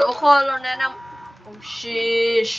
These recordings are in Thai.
ทุกคนเราแนะนำโอ้ชิช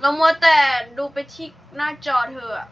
เรามัวแต่ดูไปที่หน้าจอเธออะ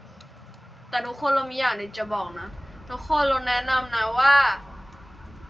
แต่ทุกคนเรามีอย่างหนึงจะบอกนะ ทุกคนเราแนะนำนะว่า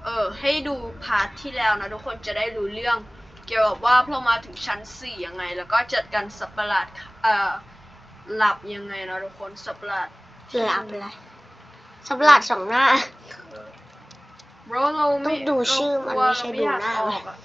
เออให้ดูพาร์ทที่แล้วนะ ทุกคนจะได้รู้เรื่อง เกี่ยวกับว่าพอมาถึงชั้นสี่ยังไง แล้วก็จัดการสัตว์ประหลาดเอ่อหลับยังไงนะทุกคนสัตว์ประหลาดหลับอะไรสับหลาดสองหน้าบรเราไม่ต้องดูชื่อมันเรากลัวไม่ใช่เราอยากดูหน้าออกอะ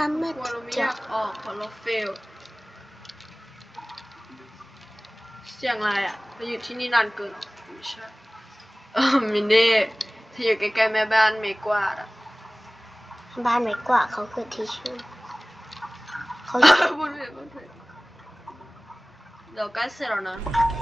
พามืดกลัวเราไม่อจะยากออกเพราะเราเฟล เสียงอะไรอะเราอยู่ที่นี่นานเกินเหรอไม่ใช่เออมินเน่เธออยู่ใกล้ๆแม่บ้านเมกวาดอะ บ้านไม่กว่าเขาคือที่ชื่อเขาพูดเลยพูดเลยเดี๋ยวใกล้เสร็จแล้วนะ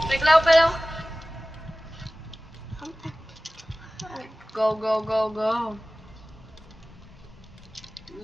ไปเร็วไปเร็ว go go go go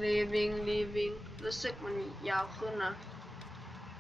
leaving leaving รู้สึกมันยาวขึ้นนะ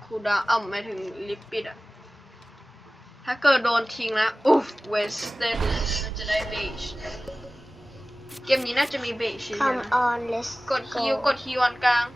คูลดาวน์อ่ำหมายถึงลิปปิดอะถ้าเกิดโดนทิ้งนะอุ๊ฟ wasted น่าจะได้เบจเกมนี้น่าจะมีเบจใช่ไหม Come on let's กดฮิวกดฮิวอันกลาง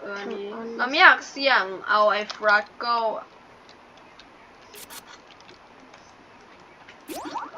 เอออันนี้ Come on เราไม่อยากเสี่ยงเอาไอ้ฟรักเกิลอะ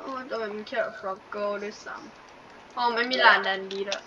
โอ้แต่มันมีแค่ฟรักเกิลด้วยซ้ำ อ๋อไม่มีลานดันดีด้วย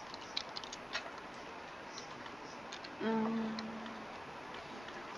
อืม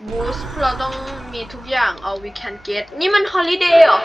บูสต์เราต้องมีทุกอย่างเอา we can get นี่มันฮอลิเดย์เหรอ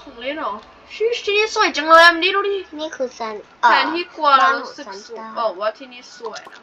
ของเล่นเหรอชิที่นี่สวยจังเลยอะมันดิดูดินี่คือซันแทนที่กลัวเรารู้สึกบ้านสของวย Santa บอกว่าที่นี่สวยนะ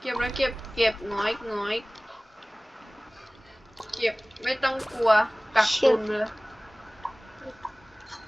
เก็บแล้วเก็บเก็บน้อยน้อย เก็บไม่ต้องกลัวกักตุนเลย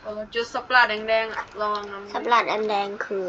เออเจอสปลาแดงๆอะระวังนะสับหลาดอันแดงคือ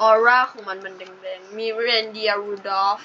ออร่าของมันมันแดงๆ มีเรนเดียรูดอฟ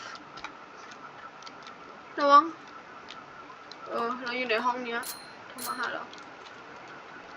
ระวังเออเราอยู่ในห้องเนี้ยโทรมาหาเรา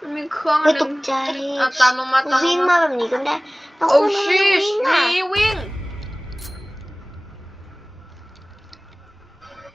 มันมีเครื่องอัไม่นหตนึงกใจอะตามลงมาตามลวิ่งงมามาแบบนี้ก็ได้แล้วโอ้คุณชิชวิ่งหอะนีวิ่ง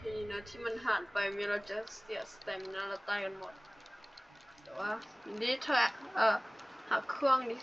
ดีนะที่มันผ่านไปมีเราจะเสียสเตมินาเราตายกันหมดแต่ ว่าดีเธอเออหาเครื่องดิ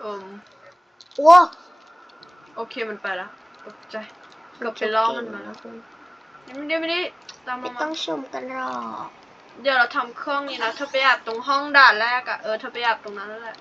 เอืมโอ้โอเคมันไปแล้วตกใจเกือบไปล่อมันมาแล้วยังไม่ได้ไม่ได้ตามลไม่งต้มาองชมกันหรอกเดี๋ยวเราทำเครื่องนี้นะเธอไปอาบตรงห้องด่านแรกอะเออเธอไปอาบตรงนั้นนั่นแหละ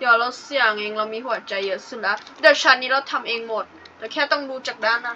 เดี๋ยวเราเสี่ยงเองเรามีหัวใจเยอะสุดแล้วเดี๋ยวชั้นนี้เราทำเองหมดแต่แค่ต้องดูจากด้านนะ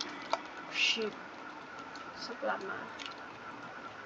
ชิบสปลัดมา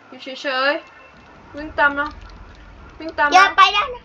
อยู่เฉยๆวิ่งตามนะวิ่งตามอย่าไปด้นะ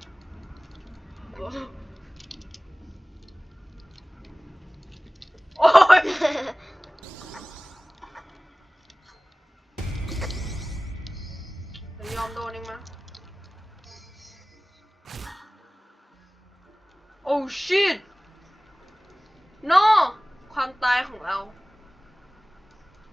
ามตายของเรา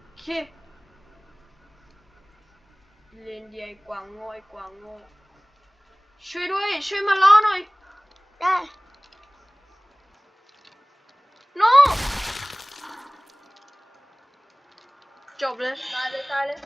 โอเคเรียนเดียไอ้กวางโง่ไอ้กวางโง่ช่วยด้วย ช่วยมาล่อหน่อย ได้ no จบเลย ตายเลย ตายเลย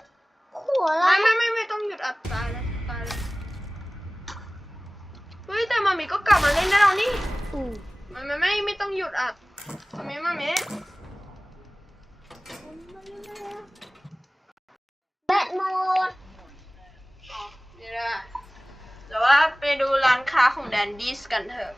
หัวอะไรไม่ไม่ไม่ไม่ต้องหยุดอัดตายเลย ตายเลย เฮ้ย แต่มามีก็กลับมาเล่นได้แล้วนี่อืมไม่ไม่ไม่ไม่ต้องหยุดอัดมามีมามี แบตหมดนี่แหละแต่ว่าไปดูร้านค้าของแดนดี้กันเถอะ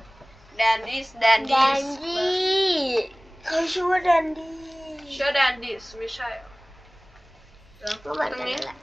แดนดี้แดนแดดี้นดี้เขาชื่อว่าแดนดี้เชื่อแดนดี้ไม่ใช่เหรอเดี๋ยวก็เหมือนตรงกันนี้แหละ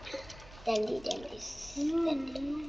แดนดี้แดนดี้แดนดี้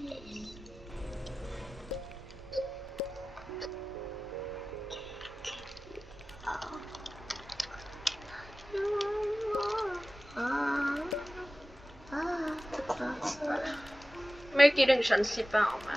ไม่กี่ถึงชั้นสิบเปล่าออกมา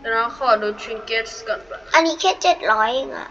เดี๋ยวเราขอดูทริงเกตก่อนปะอันนี้แค่เจ็ดร้อยเองอะ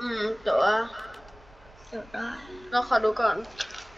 อืมแต่ว่าเดี๋ยวได้เราขอดูก่อน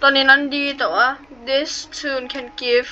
ตอนนี้นั้นดีแต่ว่า this tune can give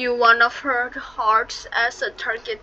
you one of her hearts as a targeted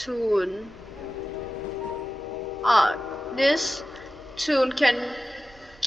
tune อ่า this tune can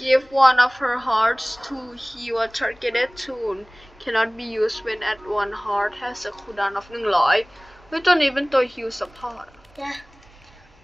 Give one of her hearts to heal a targeted tool cannot be used when at one heart has a cooldown of 100เฮ้ยตัวนี้เป็นตัว heal support นะ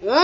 โอ้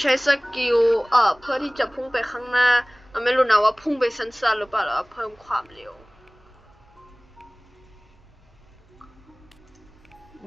ใช้สกิลเอ่อเพื่อที่จะพุ่งไปข้างหน้าเราไม่รู้นะว่าพุ่งไปสั้นๆหรือเปล่าหรือว่าเพิ่มความเร็ว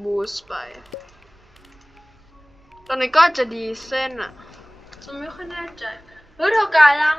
boost ไป ตอนนี้ก็อาจจะดีเส้นอะจะไม่ค่อยแน่ใจเฮ้ ยเธอกลายร่า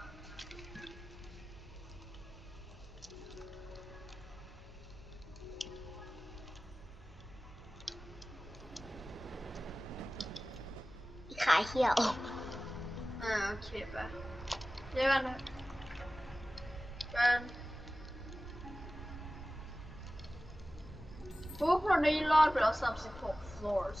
พวกเราได้รอดไปแล้ว36 floors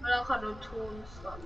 มาแล้วขอดู tools ก่อน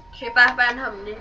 โอเคไปแปทำดิ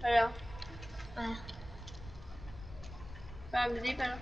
ไปแล้วไปแปนไปดิไปแล้ว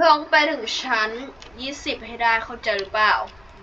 ลองไปถึงชั้น 20 ให้ได้เข้าใจหรือเปล่า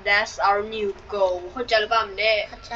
That's our new goal เข้าใจหรือเปล่ามันเด้เข้าใจ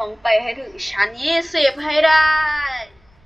ลองไปให้ถึงชั้น20ให้ได้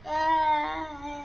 เอ้ย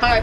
เฮ้ย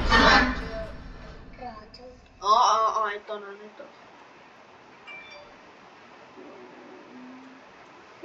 รอดูอ๋ออ๋ออ๋อไอตัวนั้นไอตัว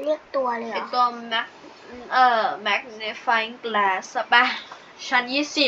เรียกตัวเลยไอเหรอตัว Mac เอ่อ magnifying glass อะปะชั้น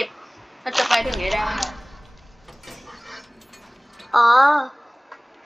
20เราจะไปถึงให้ได้ อ๋อ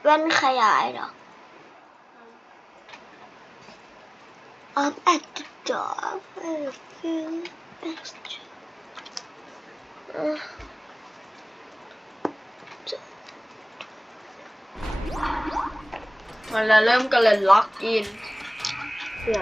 แว่นขยายเหรอ I'm at the door I feel extra เออมันแล้วเริ่มกันเลยล็อกอินเพื่อ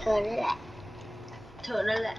เธอนี่แหละ เธอนั่นแหละ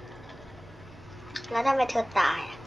แล้วทำไมเธอตายอะ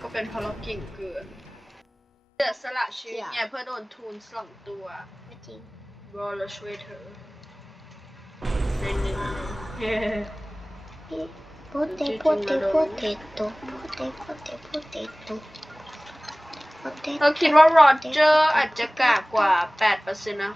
ก็เป็นเพราะเราเก่งเกินเดือดสละชีวิตเสี่ยไงเพื่อโดนทูนสองตัวไม่จริงรอเราช่วยเธอในหนึ่งเฮ้พูดเตพูดเตพูดเตโตพูดเตพูดเตพูดเตโตพูดเตเราคิดว่าโรเจอร์อาจจะกากกว่า8%นะ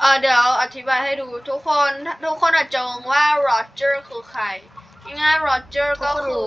เออเดี๋ยวอธิบายให้ดูทุกคนทุกคนอาจจะงงว่าโรเจอร์คือใครง่ายๆโรเจอร์ก็คือ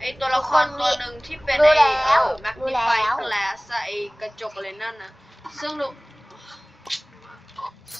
ไอตัวละครตัวหนึ่งที่เป็นไอเออ magnifying glass อะไอกระจกอะไรนั่นนะซึ่งดู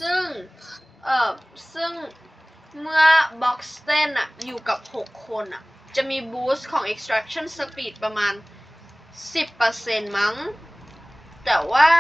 ซึ่งเอ่อซึ่งเมื่อ Box เต้นอะอยู่กับ 6 คนอะจะมี boost ของ extraction speed ประมาณ 10%มั้ง แต่ว่า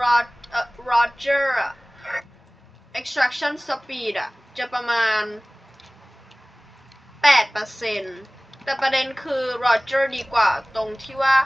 Rod เอ่อ Roger อะ extraction speed อะจะประมาณ 8%แต่ประเด็นคือ Roger ดีกว่าตรงที่ว่า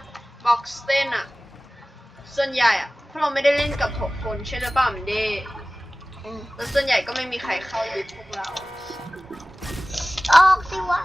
Box เต้นอะส่วนใหญ่อะเพราะเราไม่ได้เล่นกับ 6 คนใช่หรือเปล่ามันเด้อืมแล้วส่วนใหญ่ก็ไม่มีใครเข้ายุคพวกเรา ออกสิวะ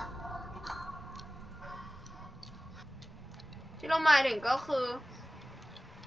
ที่เราหมายถึงก็คือ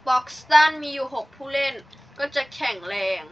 บ็อกสตันมีอยู่ 6 ผู้เล่น ก็จะแข็งแรง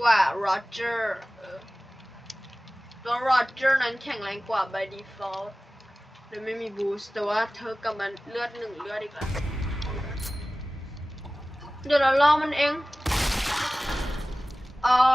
กว่าโรเจอร์ตัวโรเจอร์นั้นแข็งแรงกว่า by default โดยไม่มีบูสต์แต่ว่าเธอกำมันเลือดหนึ่งเลือดอีกแล้วเดี๋ยวเราลอมันเอง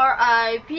R.I.P.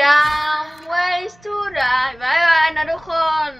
down ways to die บายบายนะทุกคน